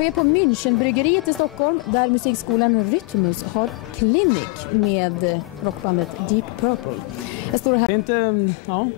vi är på Münchenbryggeriet i Stockholm där musikskolan Rytmus har klinik med rockbandet Deep Purple. Jag står här. Det är inte, ja.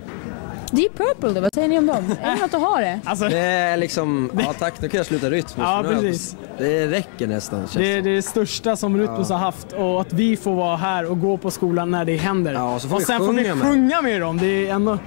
Deep Purple då, vad säger ni om dem? Är det något att ha det? Alltså, Det är liksom, ja tack nu kan jag sluta Rytmus. Ja, precis. Det räcker nästan känns det är det största som Rytmus har haft och att vi får vara här och gå på skolan när det händer. Ja, och så får vi sen får med. sjunga med dem. Det är ändå...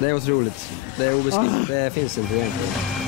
Det är otroligt. Det är obeskrivligt. Ah. Det finns inte egentligen.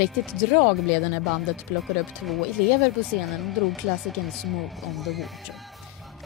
Riktigt drag blev det när bandet plockade upp två elever på scenen och drog klassikern Smoke on the Water.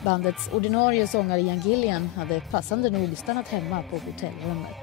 Bandets ordinarie sångare Ian Gillian hade passande nog stannat hemma på hotellrummet.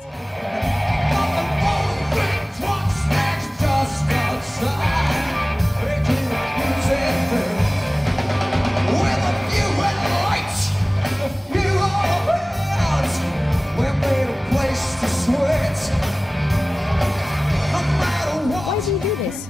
This?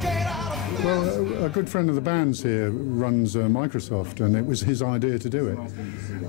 Well, a, good friend of the band's here runs uh, Microsoft, and it was his idea to do it.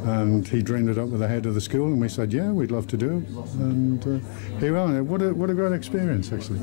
And he dreamed it up with the head of the school, and we said, "Yeah, we'd love to do it." And uh, here we are. What a what a great experience, actually.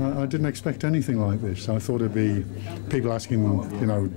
Uh, I didn't expect anything like this. I thought it'd be people asking, you know,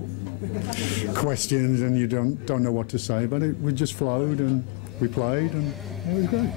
questions, and you don't don't know what to say. But it we just flowed, and we played, and it was great.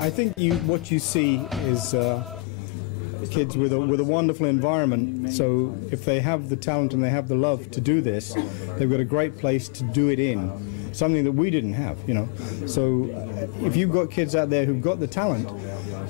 I think you what you see is uh, kids with a with a wonderful environment. So if they have the talent and they have the love to do this, they've got a great place to do it in. Something that we didn't have, you know. So uh, if you've got kids out there who've got the talent,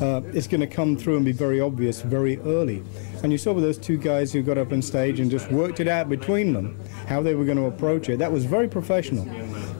uh, it's going to come through and be very obvious very early. And you saw with those two guys who got up on stage and just worked it out between them how they were going to approach it. That was very professional.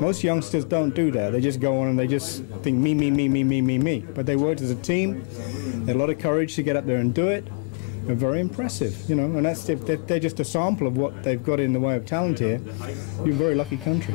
Most youngsters don't do that. They just go on and they just think me, me, me, me, me, me, me. But they worked as a team. They had a lot of courage to get up there and do it. They're very impressive, you know. And that's if they're, just a sample of what they've got in the way of talent here. You're a very lucky country.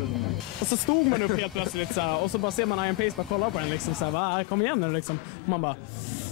Och så stod man upp helt plötsligt så här, och så bara ser man Iron Pace bara kolla på den liksom så här, va, kom igen nu liksom. Och man bara,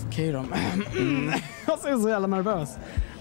okej då. och så är jag så jävla nervös.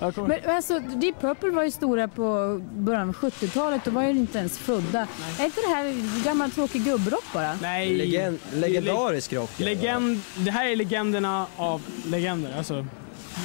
Men alltså, Deep Purple var ju stora på början av 70-talet, då var ju inte ens födda. Är inte det här gammal tråkig gubbrock bara? Nej. Legend, legendarisk rock. Legend, det här är legenderna av legender. Alltså,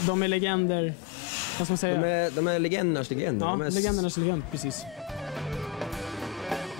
de är legender, vad ska man säga? De är, de är legendernas legender. ja, de är, legendernas legend, precis.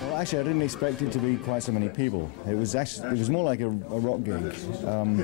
Well, actually, I didn't expect it to be quite so many people. It was actually it was more like a, a rock gig. Um,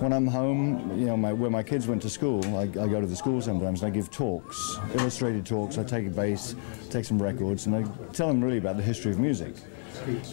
when I'm home, you know, my, where my kids went to school, I, I go to the school sometimes and I give talks, illustrated talks. I take a bass, take some records, and I tell them really about the history of music,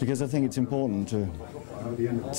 because I think it's important to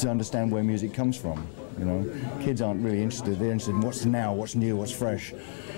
to understand where music comes from. You know, kids aren't really interested. They're interested in what's now, what's new, what's fresh.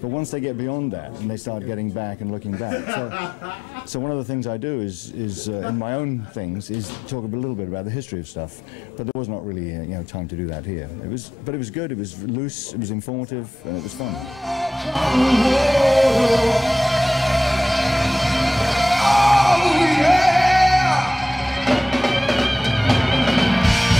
But once they get beyond that and they start getting back and looking back, so, so one of the things I do is, is uh, in my own things, is talk a little bit about the history of stuff. But there was not really, uh, you know, time to do that here. It was, but it was good. It was loose. It was informative, and it was fun.